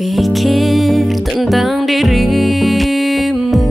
berpikir tentang dirimu.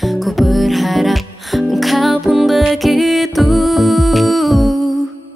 Ku berharap engkau pun begitu.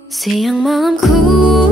Siang malam ku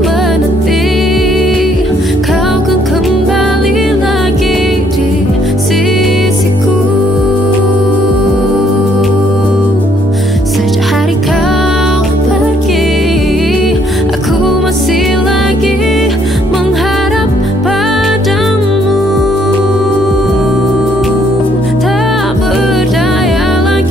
menanti Kau kan kembali lagi di sisiku. Sejak hari kau pergi Aku masih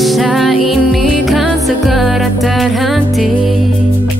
rasa ini kan segera terhenti.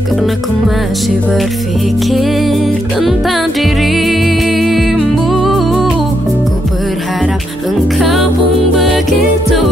Karena ku masih berpikir tentang dirimu. Ku berharap engkau pun begitu.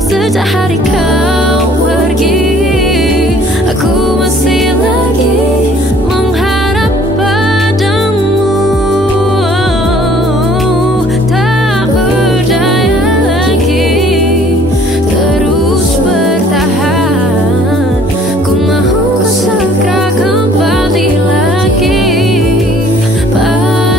Sejak hari kau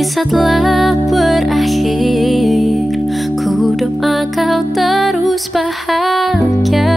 kisah telah berakhir Ku doa kau terus bahagia